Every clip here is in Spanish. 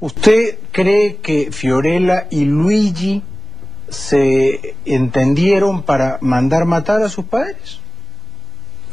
¿Usted cree que Fiorella y Luigi se entendieron para mandar matar a sus padres?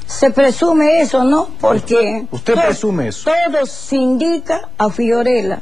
Se presume eso, ¿no? Porque... ¿Usted todo- presume eso? Todo se indica a Fiorella.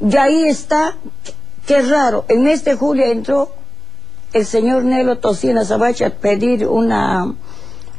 Y ahí está, qué raro, en mes de julio entró el señor Nelo Tocina Sabacha a pedir una,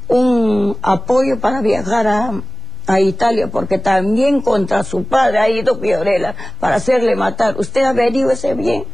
un apoyo para viajar a, a Italia, porque también contra su padre ha ido Fiorella para hacerle matar. Usted averígüese bien.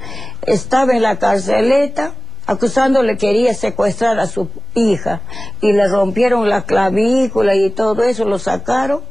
Estaba en la carceleta acusándole que quería secuestrar a su hija y le rompieron la clavícula y todo eso, lo sacaron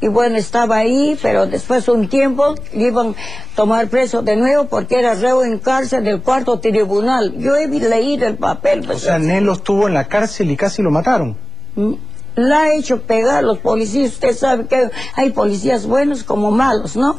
y bueno, estaba ahí, pero después de un tiempo le iban a tomar preso de nuevo porque era reo en cárcel del cuarto tribunal. Yo he leído el papel. O pues, sea, Nelo estuvo en la cárcel y casi lo mataron. Mm, La ha hecho pegar los policías. Usted sabe que hay policías buenos como malos, ¿no?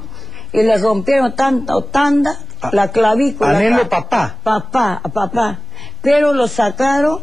Y le rompieron tanta o tanda A- la clavícula. a Nelo, acá. papá. Papá, a papá. Pero lo sacaron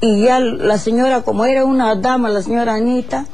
y ya la señora, como era una dama, la señora Anita,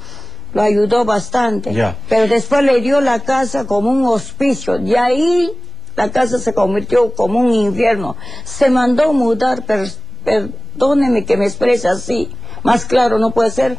lo ayudó bastante. Pero después le dio la casa como un hospicio. Y ahí la casa se convirtió como un infierno. Se mandó mudar, per- perdóneme que me exprese así, más claro no puede ser,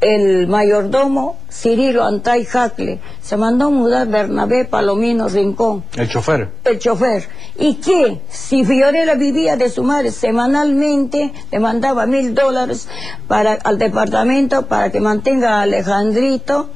el mayordomo Cirilo Antay Jacle. Se mandó mudar Bernabé Palomino Rincón El chofer. el chofer. ¿Y qué? Si Fiorella vivía de su madre semanalmente, le mandaba mil dólares para, al departamento para que mantenga a Alejandrito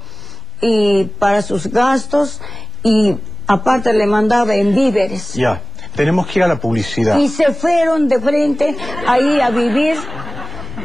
y para sus gastos y aparte le mandaba en víveres. Ya. Tenemos que ir a la publicidad. Y se fueron de frente ahí a vivir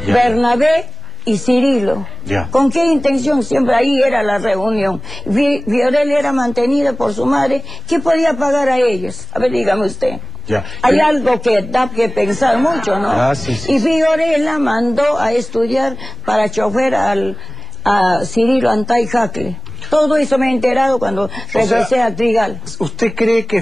Ya. Bernabé y Cirilo. Ya. ¿Con qué intención? Siempre ahí era la reunión. Vi- Fiorella era mantenida por su madre. ¿Qué podía pagar a ellos? A ver, dígame usted. Ya. Hay Pero- algo que da que pensar mucho, ¿no? Ah, sí, sí, y. Fiorella mandó a estudiar para chofer al, a Cirilo Antay Jacle. Todo eso me he enterado cuando regresé a Trigal. ¿Usted cree que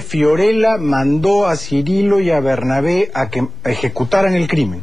Fiorella mandó a Cirilo y a Bernabé a que ejecutaran el crimen?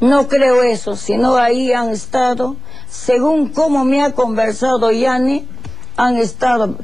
No creo eso, sino ahí han estado, según como me ha conversado Yane, han estado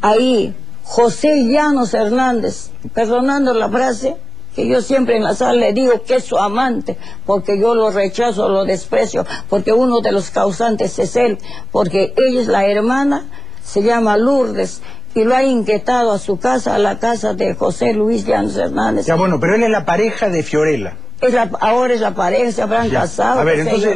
ahí José Llanos Hernández, perdonando la frase, que yo siempre en la sala le digo que es su amante, porque yo lo rechazo, lo desprecio, porque uno de los causantes es él, porque ella es la hermana, se llama Lourdes, y lo ha inquietado a su casa, a la casa de José Luis Llanos Hernández. Ya bueno, pero él es la pareja de Fiorella. Es la- ahora es la pareja, se habrán Ya. casado. A ver, sé entonces, yo,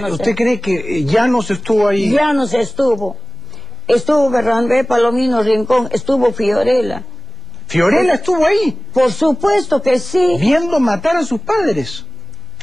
no sé. ¿usted cree que eh, Llanos estuvo ahí? Ya nos estuvo. Estuvo Bernabé Palomino Rincón, estuvo Fiorella. Fiorella estuvo ahí, Por supuesto que sí, viendo matar a sus padres.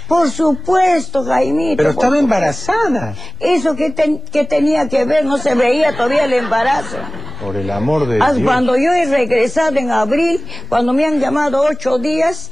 por supuesto, Jaimito. Pero estaba embarazada. Eso que, ten- que tenía que ver, no se veía todavía el embarazo. Por el amor de Ah, Dios. Cuando yo he regresado en abril, cuando me han llamado ocho días,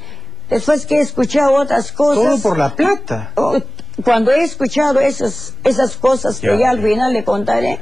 después que he escuchado otras cosas. Todo por la plata. Cuando he escuchado esas, esas cosas que Ya. ya al final le contaré,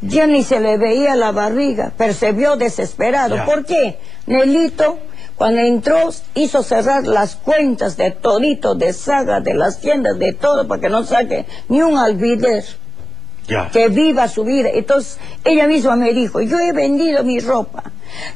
ya ni se le veía la barriga, percibió desesperado. Ya. ¿Por qué? Nelito, cuando entró, hizo cerrar las cuentas de todito, de saga, de las tiendas, de todo, para que no saque ni un alfiler, Ya. que viva su vida. Entonces, ella misma me dijo, yo he vendido mi ropa,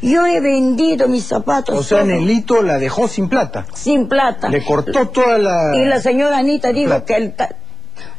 yo he vendido mis zapatos, O sea, todo, Nelito la dejó sin plata. sin plata. Le cortó toda la... Y la señora Anita dijo Plata. que el ta-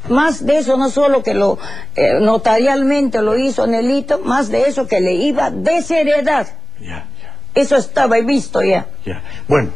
más de eso no solo que lo eh, notarialmente lo hizo Nelito, más de eso que le iba a desheredar. Ya, ya, Eso estaba visto ya. ya. Bueno,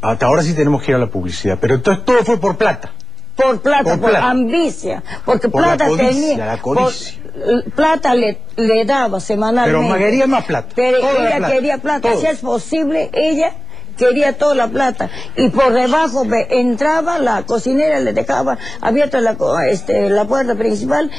hasta ahora sí tenemos que ir a la publicidad. Pero entonces todo fue por plata. Por plata, Por por, plata. ambicia, porque Por la plata codicia, tenía. la codicia. por- plata le, le daba semanalmente. Pero quería más plata. Pero Toda la ella plata, quería plata, todo. si es posible, ella quería toda la plata. Y por debajo entraba la cocinera, le dejaba abierta la, este, la puerta principal.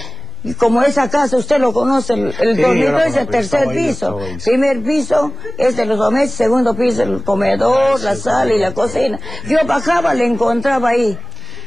Y como esa casa, usted lo conoce, el, el Sí, dormitorio es el tercer piso. ahí. Primer piso es de los domésticos, segundo piso el comedor, la sala y la cocina. Yo bajaba, le encontraba ahí.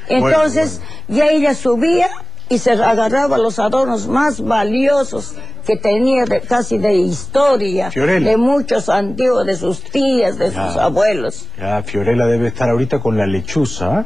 Entonces, ya ella subía y se agarraba los adornos más valiosos que tenía de- casi de historia, Fiorella. de muchos antiguos, de sus tías, de Ya. sus abuelos. Ya, Fiorella debe estar ahorita con la lechuza.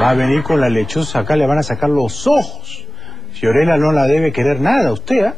Va a venir con la lechuza acá, le van a sacar los ojos. Fiorella no la debe querer nada, usted, ¿ah?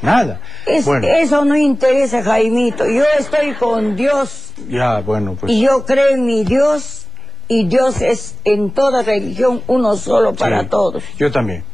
Nada. Es- bueno, Eso no interesa, Jaimito. Yo estoy con Dios ya, bueno, pues. y yo creo en mi Dios y Dios es en toda religión uno solo para sí, todos. Yo también.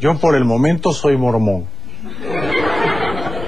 Yo por el momento soy mormón.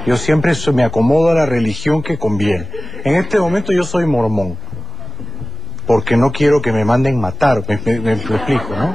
Yo siempre me acomodo a la religión que conviene. En este momento yo soy mormón. Porque no quiero que me manden matar, me, me- me explico, ¿no?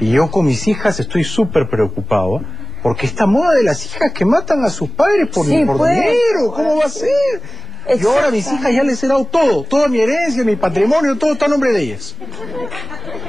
Y yo con mis hijas estoy súper preocupado. ¿eh? Porque esta moda de las hijas que matan a sus padres por, Sí, por pues. dinero, ¿cómo va a ser? Yo ahora a mis hijas ya les he dado todo, toda mi herencia, mi patrimonio, todo está a nombre de ellas.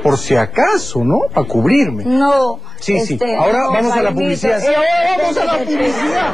Por si acaso, ¿no? Para cubrirme. No. Sí, sí. este, Ahora no, vamos a la Jaimito, publicidad. Eh, ahora vamos a la publicidad.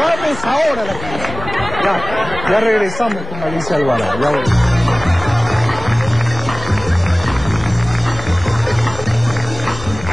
Vamos ahora a la publicidad. Ya, ya regresamos con Alicia Alvarado. Ya volvemos.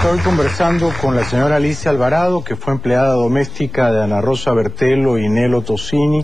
Estoy conversando con la señora Alicia Alvarado, que fue empleada doméstica de Ana Rosa Bertelo y Nelo Tosini,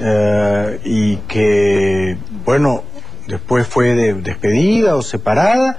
eh, y que, bueno, después fue de- despedida o separada,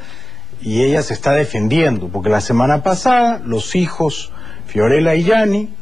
y ella se está defendiendo, porque la semana pasada los hijos Fiorella y Yanni,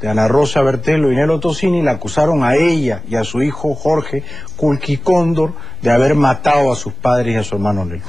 de Ana Rosa Bertelo y Nelo Tosini, la acusaron a ella y a su hijo Jorge Culqui Cóndor de haber matado a sus padres y a su hermano Nelo.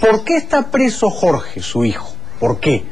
¿Por qué está preso Jorge, su hijo? ¿Por qué?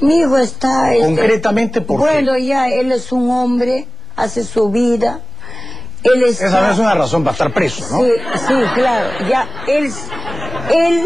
Mi hijo está... este, Concretamente, ¿por qué? Bueno, ya él es un hombre, hace su vida. Él está... Esa no es una razón para estar preso, ¿no? Sí, sí, claro. Ya él, él,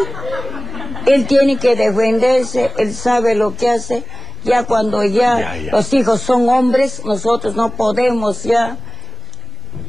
él tiene que defenderse, él sabe lo que hace. Ya cuando ya, Ya, ya. los hijos son hombres, nosotros no podemos ya.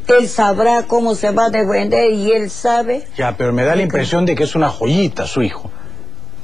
Él sabrá cómo se va a defender y él sabe. Ya, pero me da la impresión de que es una joyita su hijo.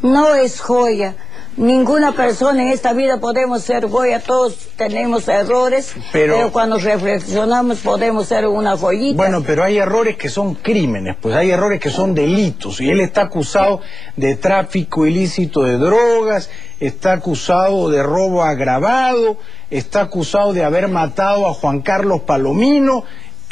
No es joya. Ninguna persona en esta vida podemos ser joya, todos tenemos errores, Pero- pero, cuando reflexionamos podemos ser una joyita. Bueno, pero hay errores que son crímenes, pues hay errores que son delitos. Y él está acusado de tráfico ilícito de drogas, está acusado de robo agravado, está acusado de haber matado a Juan Carlos Palomino,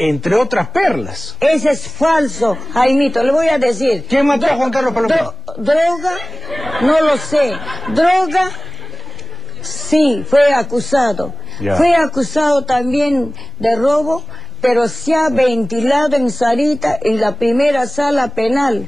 entre otras perlas. Ese es falso, Jaimito, le voy a decir. ¿Quién mató a Juan Carlos Palomino? Dro- droga, no lo sé. Droga, sí, fue acusado. Ya. Fue acusado también de robo, pero se ha ventilado en Sarita en la primera sala penal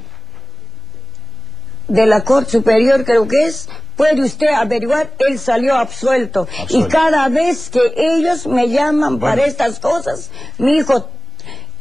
de la Corte Superior, creo que es. Puede usted averiguar, él salió absuelto. Absuelto. Y cada vez que ellos me llaman Bueno. para estas cosas, mi hijo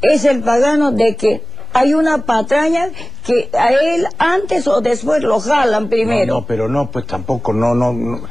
es el pagano de que hay una patraña que a él antes o después lo jalan primero. No, no, pero no, pues tampoco, no, no, no.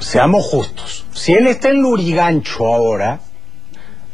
Seamos justos. Si él está en Lurigancho ahora,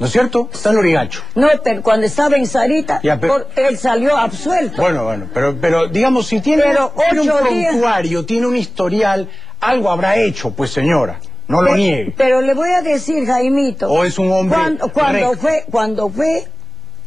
¿no es cierto? Está en Lurigancho. No, pero cuando estaba en Sarita, Ya, pero- por- él salió absuelto. Bueno, bueno, pero, pero digamos, si tiene, Pero tiene un días- prontuario, tiene un historial, algo habrá hecho, pues señora, no lo niegue. Pero le voy a decir, Jaimito. O es un hombre Cuando, fue, cuando fue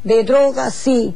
de droga, sí.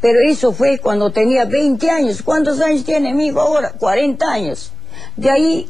Pero eso fue cuando tenía 20 años. ¿Cuántos años tiene mi hijo ahora? 40 años. De ahí,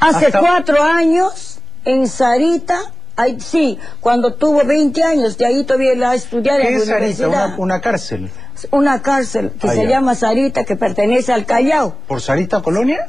hace Hasta- cuatro años, en Sarita, sí, cuando tuvo 20 años, de ahí todavía la estudiar ¿Qué en la es Sarita? Una, una cárcel. Una cárcel que Ah, se ya. llama Sarita, que pertenece al Callao. ¿Por Sarita Colonia?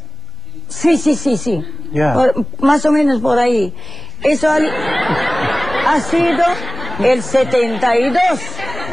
Sí, sí, sí, sí. Ya. Por- más o menos por ahí. Eso ha, ha sido el 72.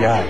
Ya.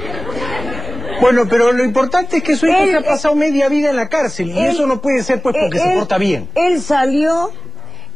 Bueno, pero lo importante es que su hijo ha pasado media vida en la cárcel y Él- eso no puede ser pues porque se porta bien. Él salió,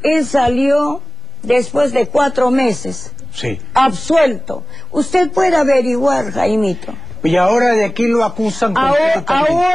él salió después de cuatro meses, Sí. absuelto. Usted puede averiguar, Jaimito. Y ahora de aquí lo acusan Ahora,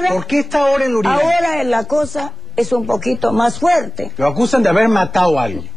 ¿Por qué está ahora en Lurigancho? ahora la cosa es un poquito más fuerte. Lo acusan de haber matado a alguien.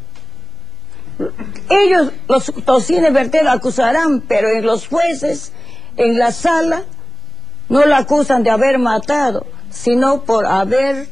Ellos, los tocines Bertel, acusarán, pero en los jueces, en la sala, no la acusan de haber matado, sino por haberse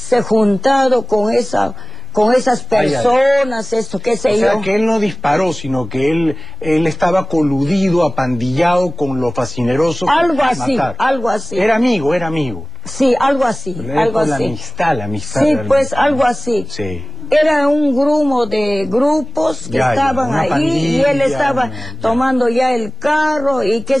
juntado con esa con esas Ay, ay. personas, esto, qué sé O sea, yo. que él no disparó, sino que él, él estaba coludido, apandillado con lo fascineroso. Algo así, matar. algo así. Era amigo, era amigo. Sí, algo así, algo por la así. amistad, la amistad. Sí, realmente. pues algo así. Sí. Era un grupo de grupos que Ya, estaban ahí y él estaba ya. tomando ya el carro y qué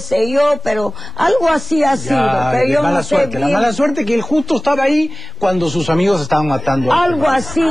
sé yo, pero algo así ha sido. Pero yo mala no sé suerte. La mala suerte que él justo estaba ahí cuando sus amigos estaban matando a Algo así.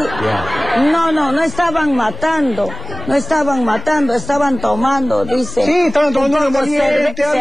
No, no, no estaban matando. No estaban matando, estaban tomando, dice. Sí, estaban tomando emoliente, cerve-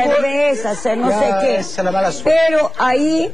cerveza, no sé qué. esa es la mala suerte. Pero ahí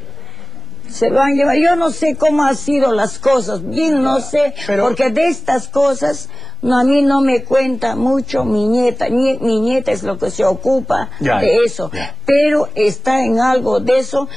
se lo han llevado. Yo no sé cómo han sido las cosas, bien no sé, Pero- porque de estas cosas no, a mí no me cuenta mucho mi nieta. Nie- mi nieta es lo que se ocupa Ya, de eso. ya. Pero está en algo de eso.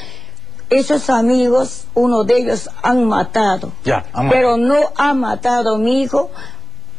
Esos amigos, uno de ellos han matado. Ya. Pero no ha matado a mi hijo.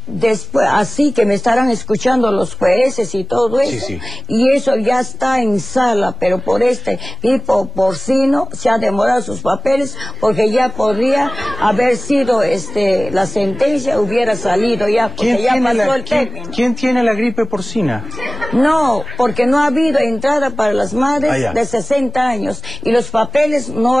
Después, así que me estarán escuchando los jueces y todo eso. Sí, sí. Y eso ya está en sala, pero por este tipo porcino se ha demorado sus papeles porque ya podría haber sido este la sentencia hubiera salido ya porque ya pasó la, el quién- término. quién tiene la gripe porcina? No, porque no ha habido entrada para las madres Ah, de 60 años y los papeles no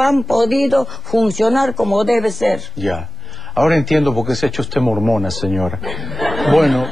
han podido funcionar como debe ser. Ya. Ahora entiendo por qué se ha hecho usted mormona, señora. Bueno,